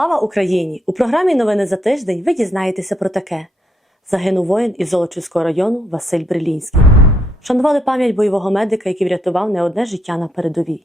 Слава Україні! У програмі Новини за тиждень ви дізнаєтеся про таке: загинув воїн із Золочівського району Василь Брилінський. Шанували пам'ять бойового медика, який врятував не одне життя на передовій.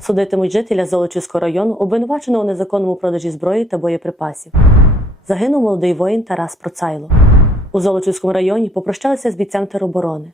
Судитимуть жителя Золочівського району, обвинуваченого у незаконному продажі зброї та боєприпасів. Загинув молодий воїн Тарас Процайло. У Золочівському районі попрощалися з бійцем тероборони.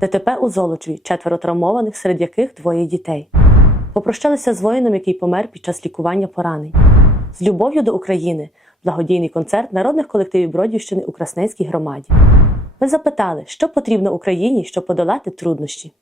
ДТП у Золочеві четверо травмованих, серед яких двоє дітей. Попрощалися з воїном, який помер під час лікування поранень. З любов'ю до України благодійний концерт народних колективів Бродівщини у Красненській громаді. Ми запитали, що потрібно Україні, щоб подолати труднощі.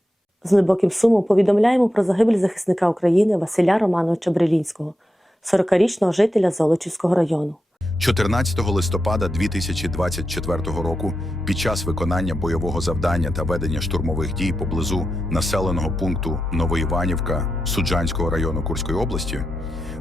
З глибоким сумом повідомляємо про загибель захисника України Василя Романовича Брилінського, 40-річного жителя Золочівського району. 14 листопада 2024 року під час виконання бойового завдання та ведення штурмових дій поблизу населеного пункту Новоіванівка Суджанського району Курської області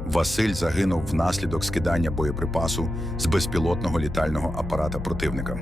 Василь загинув внаслідок скидання боєприпасу з безпілотного літального апарата противника.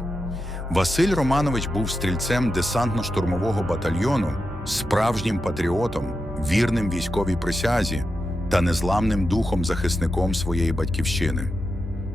Василь Романович був стрільцем десантно-штурмового батальйону, справжнім патріотом, вірним військовій присязі та незламним духом захисником своєї батьківщини.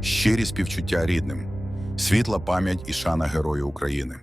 Щирі співчуття рідним, світла пам'ять і шана Герою України.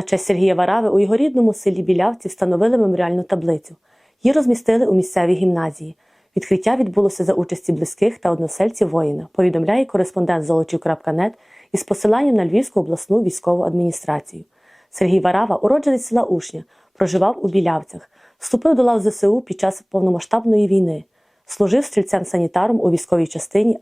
На честь Сергія Варави у його рідному селі Білявці встановили меморіальну таблицю. Її розмістили у місцевій гімназії. Відкриття відбулося за участі близьких та односельців воїна, повідомляє кореспондент золочів.нет із посиланням на Львівську обласну військову адміністрацію. Сергій Варава, уродженець села Ушня, проживав у Білявцях, вступив до лав ЗСУ під час повномасштабної війни, служив стрільцем-санітаром у військовій частині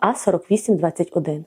А-4821.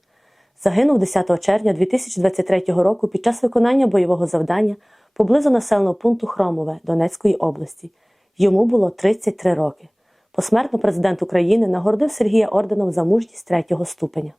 Загинув 10 червня 2023 року під час виконання бойового завдання поблизу населеного пункту Хромове Донецької області. Йому було 33 роки. Посмертно президент України нагородив Сергія орденом за мужність третього ступеня.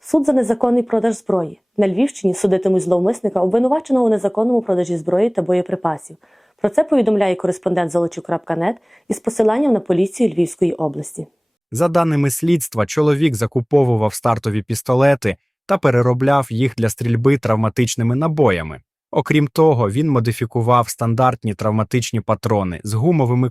Суд за незаконний продаж зброї. На Львівщині судитимуть зловмисника, обвинуваченого у незаконному продажі зброї та боєприпасів. Про це повідомляє кореспондент Золочів.нет із посиланням на поліцію Львівської області. За даними слідства, чоловік закуповував стартові пістолети та переробляв їх для стрільби травматичними набоями. Окрім того, він модифікував стандартні травматичні патрони з гумовими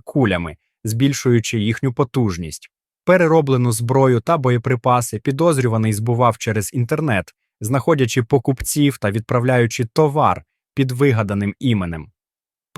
кулями, збільшуючи їхню потужність. Перероблену зброю та боєприпаси підозрюваний збував через інтернет, знаходячи покупців та відправляючи товар під вигаданим іменем.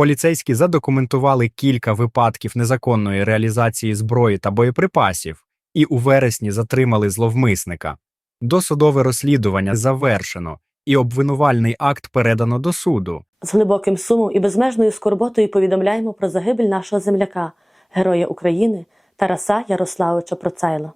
Поліцейські задокументували кілька випадків незаконної реалізації зброї та боєприпасів і у вересні затримали зловмисника. Досудове розслідування завершено, і обвинувальний акт передано до суду. З глибоким сумом і безмежною скорботою повідомляємо про загибель нашого земляка, героя України Тараса Ярославовича Процайла.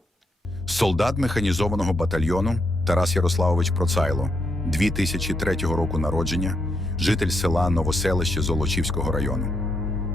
Солдат механізованого батальйону Тарас Ярославович Процайло, 2003 року народження, житель села Новоселище Золочівського району.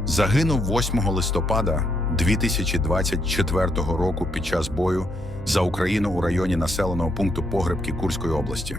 Загинув 8 листопада 2024 року під час бою за Україну у районі населеного пункту Погребки Курської області.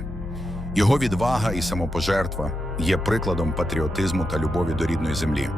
Його відвага і самопожертва є прикладом патріотизму та любові до рідної землі,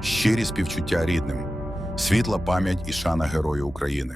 щирі співчуття рідним, світла пам'ять і шана Герою України.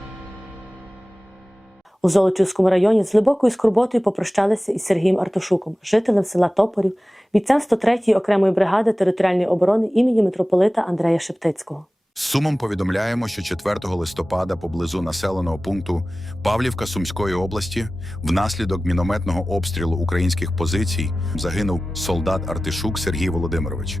У Золочівському районі з глибокою скорботою попрощалися із Сергієм Артушуком, жителем села Топорів, бійцем 103-ї окремої бригади територіальної оборони імені митрополита Андрея Шептицького. Сумом повідомляємо, що 4 листопада поблизу населеного пункту Павлівка Сумської області внаслідок мінометного обстрілу українських позицій загинув солдат Артишук Сергій Володимирович.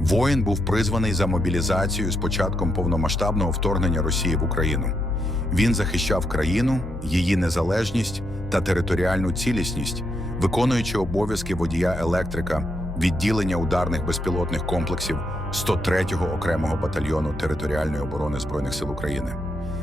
Воїн був призваний за мобілізацію з початком повномасштабного вторгнення Росії в Україну. Він захищав країну, її незалежність та територіальну цілісність, виконуючи обов'язки водія електрика, відділення ударних безпілотних комплексів 103-го окремого батальйону територіальної оборони Збройних сил України.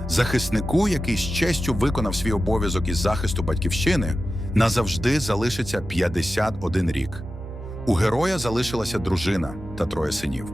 Захиснику, який з честю виконав свій обов'язок із захисту батьківщини, назавжди залишиться 51 рік. У героя залишилася дружина та троє синів.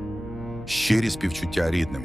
Щирі співчуття рідним,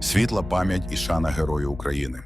світла пам'ять і шана Герою України.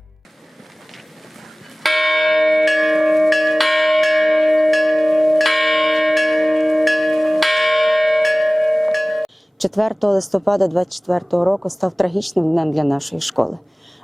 4 листопада 24 року став трагічним днем для нашої школи,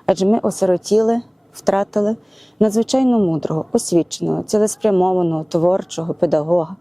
адже ми осиротіли втратили надзвичайно мудрого, освіченого, цілеспрямованого, творчого педагога.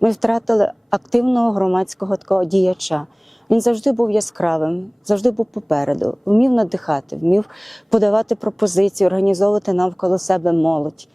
Ми втратили активного громадського такого діяча. Він завжди був яскравим, завжди був попереду, вмів надихати, вмів подавати пропозиції, організовувати навколо себе молодь.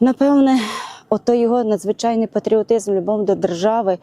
Напевне, ото його надзвичайний патріотизм, любов до держави,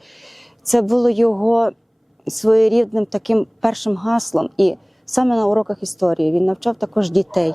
це було його своєрідним таким першим гаслом. І саме на уроках історії він навчав також дітей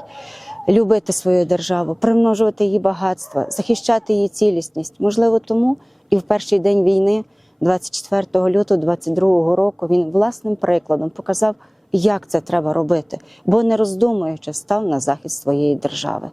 любити свою державу, примножувати її багатства, захищати її цілісність. Можливо, тому і в перший день війни, 24 лютого 22 року, він власним прикладом показав, як це треба робити, бо не роздумуючи, став на захист своєї держави.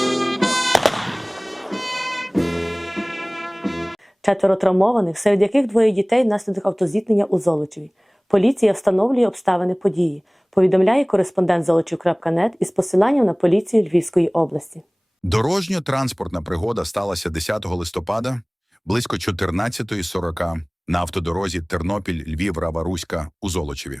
Четверо травмованих, серед яких двоє дітей внаслідок автозіткнення у Золочеві. Поліція встановлює обставини події. Повідомляє кореспондент Золочів.нет із посиланням на поліцію Львівської області. Дорожньо-транспортна пригода сталася 10 листопада близько 14.40 на автодорозі Тернопіль-Львів-Рава-Руська у Золочеві.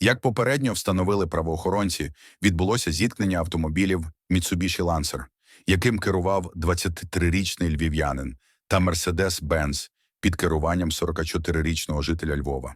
Як попередньо встановили правоохоронці, відбулося зіткнення автомобілів Mitsubishi Lancer, яким керував 23-річний львів'янин, та Mercedes-Benz під керуванням 44-річного жителя Львова.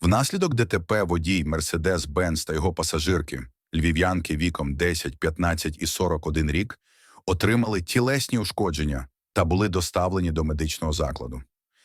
Внаслідок ДТП водій Mercedes-Benz та його пасажирки, львів'янки віком 10, 15 і 41 рік, отримали тілесні ушкодження та були доставлені до медичного закладу.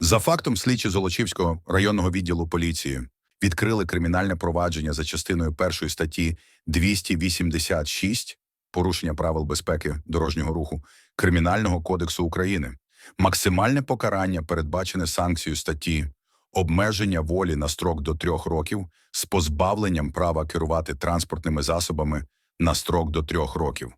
За фактом слідчі Золочівського районного відділу поліції відкрили кримінальне провадження за частиною першої статті 286 порушення правил безпеки дорожнього руху Кримінального кодексу України. Максимальне покарання передбачене санкцією статті обмеження волі на строк до трьох років з позбавленням права керувати транспортними засобами на строк до трьох років,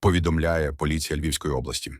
повідомляє поліція Львівської області.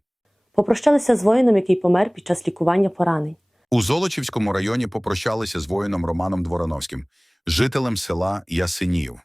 Попрощалися з воїном, який помер під час лікування поранень. У Золочівському районі попрощалися з воїном Романом Дворановським, жителем села Ясинів.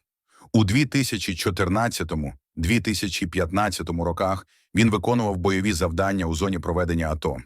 У 2014-2015 роках він виконував бойові завдання у зоні проведення АТО.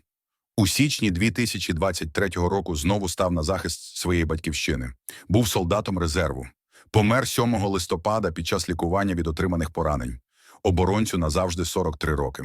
У січні 2023 року знову став на захист своєї батьківщини. Був солдатом резерву. Помер 7 листопада під час лікування від отриманих поранень. Оборонцю назавжди 43 роки.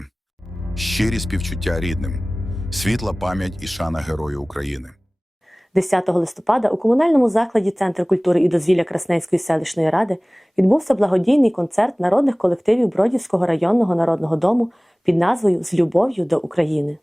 Щирі співчуття рідним. Світла пам'ять і шана Герою України. 10 листопада у комунальному закладі Центр культури і дозвілля Красненської селищної ради відбувся благодійний концерт народних колективів Бродівського районного народного дому під назвою З любов'ю до України.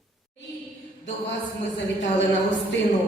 До вас ми завітали на гостину.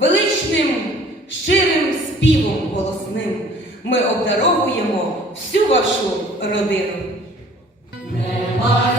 Величним, щирим співом голосним ми обдаровуємо всю вашу родину. Нема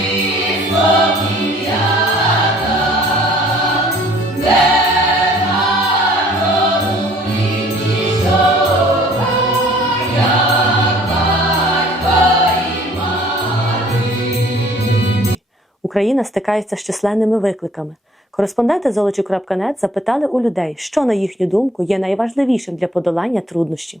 Україна стикається з численними викликами. Кореспонденти Золочів.нет запитали у людей, що на їхню думку є найважливішим для подолання труднощів.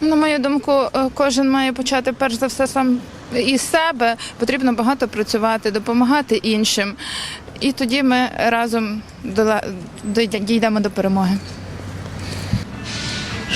На мою думку, е, кожен має почати перш за все сам із себе. Потрібно багато працювати, допомагати іншим. І тоді ми разом дійдемо до перемоги.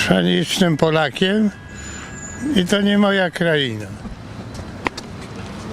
szanicznym Polakiem i to nie moja kraina.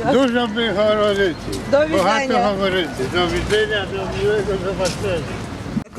Dużo by говорити. Багато говорити. До widzenia, до miłego zobaczenia.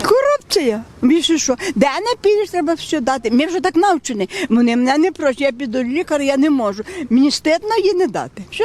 Корупція. Більше що? Де не підеш, треба все дати. Ми вже так навчені. Вони мене не просять, я піду до лікаря, я не можу. Мені стидно їй не дати. Все?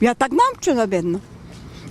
Я так навчена, видно.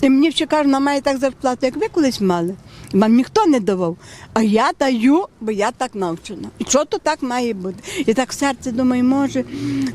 І мені ще кажуть, вона має так зарплату, як ви колись мали. Вам ніхто не давав. А я даю, бо я так навчена. І що то так має бути? І так в серці думаю, може,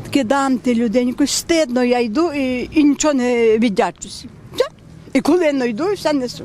таке дам ти людині, якось стидно, я йду і, і нічого не віддячуся. Все? І коли знайду, все несу.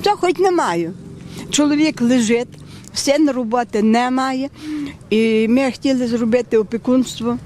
Все хоч не маю. Чоловік лежить, син роботи немає. І ми хотіли зробити опікунство.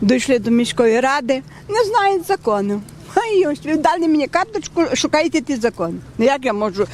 Дійшли до міської ради, не знають закону. Ай, ось дали мені карточку, шукайте ті закони. Ну як я можу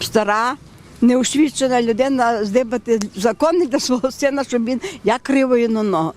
стара, неосвічена людина здибати закони для свого сина, щоб він як кривою на ногу.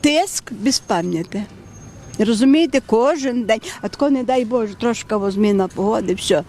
Тиск без пам'яті. Розумієте, кожен день, а тако, не дай Боже, трошки зміна погоди, все,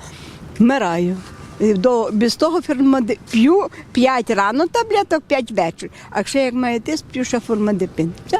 вмираю. До, без того фермади п'ю 5 рано таблеток, 5 вечір. А ще як має тиск, п'ю ще формадипин. Все.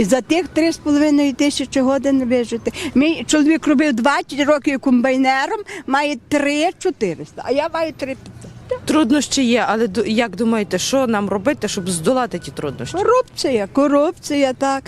І за тих 3,5 тисячі годин вижити. Мій чоловік робив 20 років комбайнером, має 3,400, а я маю 3,500. Труднощі є, але як думаєте, що нам робити, щоб здолати ті труднощі? Корупція, корупція, так.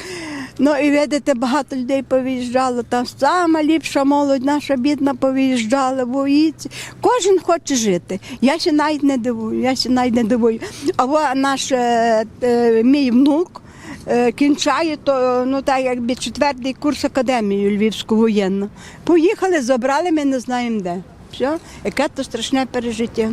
Ну і видите, багато людей повиїжджало. Там сама ліпша молодь, наша бідна повиїжджала, боїться. Кожен хоче жити. Я ще навіть не дивую, я ще навіть не дивую. А наш е, е, мій внук. Е, Кінчає то ну так якби четвертий курс академії Львівську воєнну. Поїхали, забрали, ми не знаємо де. Все, яке то страшне пережиття.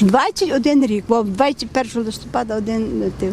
21 рік, бо 21 листопада один ти.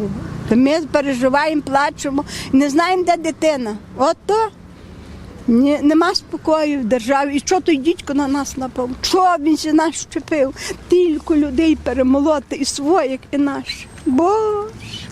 Ми переживаємо, плачемо, не знаємо, де дитина. От то ні, нема спокою в державі. І що той дідько на нас напав? Що він ще нас щепив? Тільки людей перемолоти і своїх, і наших. Боже,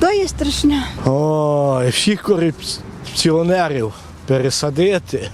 то є страшне. Ой, всіх корупціонерів пересадити,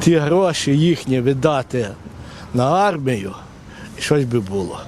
ті гроші їхні віддати на армію, і щось би було.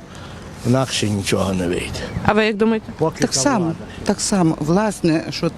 Інакше нічого не вийде. А ви як думаєте? Поки Так само, влада. так само. Власне, що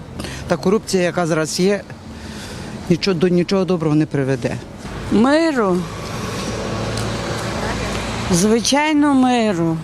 та корупція, яка зараз є, нічого, до нічого доброго не приведе. Миру. Звичайно, миру.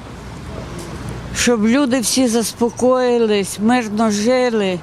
Щоб люди всі заспокоїлись, мирно жили,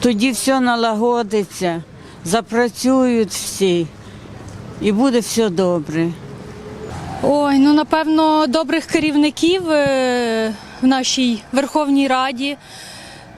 тоді все налагодиться, запрацюють всі і буде все добре. Ой, ну напевно, добрих керівників е, в нашій Верховній Раді.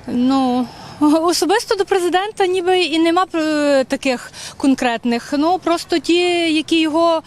Ну, особисто до президента ніби і нема е, таких конкретних. Ну, просто ті, які його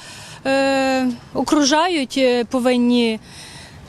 е, окружають, е, повинні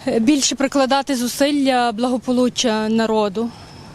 більше прикладати зусилля благополуччя народу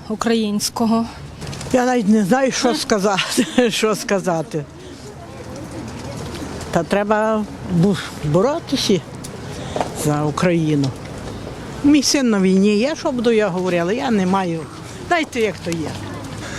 українського. Я навіть не знаю, що сказати. що сказати. Та треба боротися за Україну. Мій син на війні є, що буду я говорила, я не маю. Дайте, як то є.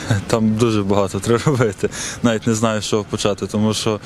Там дуже багато треба робити. Навіть не знаю, чого почати, тому що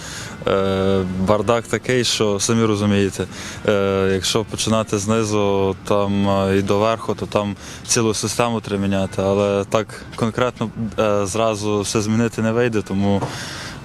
е, бардак такий, що самі розумієте, е, якщо починати знизу там е, і до верху, то там цілу систему треба міняти. Але так конкретно е, зразу все змінити не вийде, тому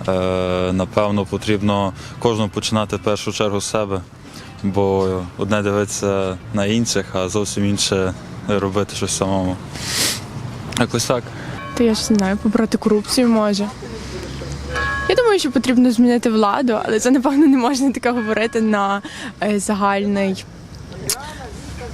е, напевно потрібно кожному починати в першу чергу з себе. Бо одне дивитися на інших, а зовсім інше робити щось самому. Якось так. Та я ж не знаю, побороти корупцію може. Я думаю, що потрібно змінити владу, але це напевно не можна таке говорити на е, загальний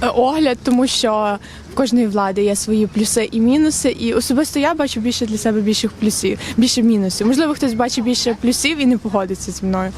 е, огляд, тому що в кожної влади є свої плюси і мінуси. І особисто я бачу більше для себе більших плюсів, більше мінусів. Можливо, хтось бачить більше плюсів і не погодиться зі мною.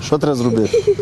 Що треба зробити?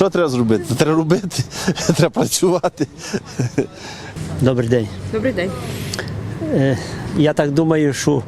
Що треба зробити? Треба робити, треба працювати. Добрий день. Добрий день. Е, Я так думаю, що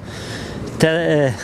те, е,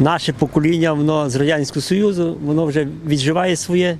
наше покоління воно з Радянського Союзу, воно вже відживає своє.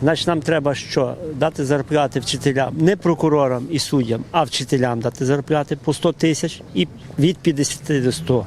Значить, нам треба що? Дати зарплати вчителям, не прокурорам і суддям, а вчителям дати зарплати по 100 тисяч і від 50 до 100.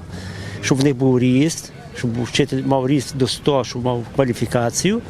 Щоб в них був ріст, щоб вчитель мав ріст до 100, щоб мав кваліфікацію,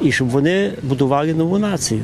і щоб вони будували нову націю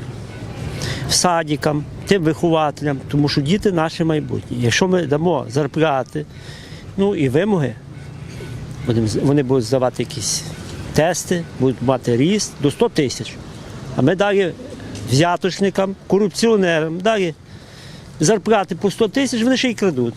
садикам, тим вихователям, тому що діти наше майбутнє. Якщо ми дамо зарплати, ну і вимоги, вони будуть здавати якісь тести, будуть мати ріст до 100 тисяч. А ми далі взяточникам, корупціонерам далі зарплати по 100 тисяч, вони ще й крадуть.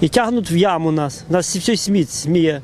І тягнуть в яму нас. Нас все сміє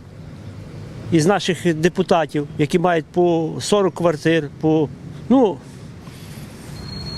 із наших депутатів, які мають по 40 квартир, по ну,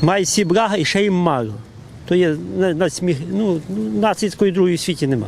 мають всі блага і ще їм мало. То є на, на сміх, ну, такої другої в світі нема.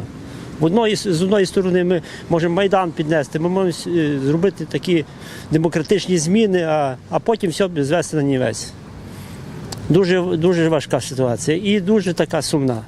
Одної, з одної сторони ми можемо Майдан піднести, ми можемо е, зробити такі демократичні зміни, а, а потім все звести на нівець. Дуже, дуже важка ситуація і дуже така сумна.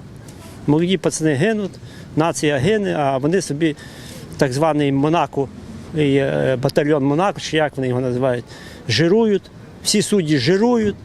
Молоді пацани гинуть, нація гине, а вони собі так званий Монако, е, батальйон Монако, чи як вони його називають, жирують, всі судді жирують,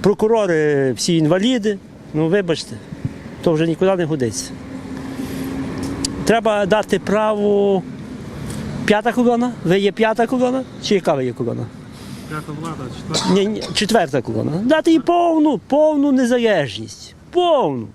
прокурори всі інваліди. Ну, вибачте, то вже нікуди не годиться. Треба дати право п'ята колона. Ви є п'ята колона? Чи яка ви є колона? П'ята влада, четверта. Ні, ні, четверта колона. Дати їй повну, повну незалежність. Повну.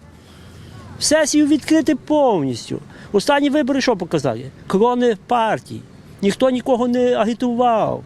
Сесію відкрити повністю. Останні вибори що показали? Колони партій. Ніхто нікого не агітував.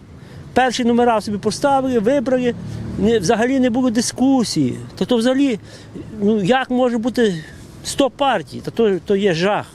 Перші номера собі поставили, вибрали, не, взагалі не було дискусії. Та то взагалі, ну як може бути 100 партій? Та то, то є жах.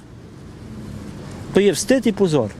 То є встид і позор.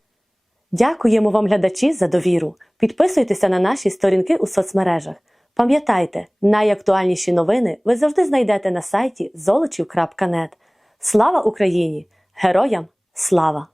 Дякуємо вам, глядачі, за довіру. Підписуйтеся на наші сторінки у соцмережах. Пам'ятайте, найактуальніші новини ви завжди знайдете на сайті золочів.нет. Слава Україні! Героям слава!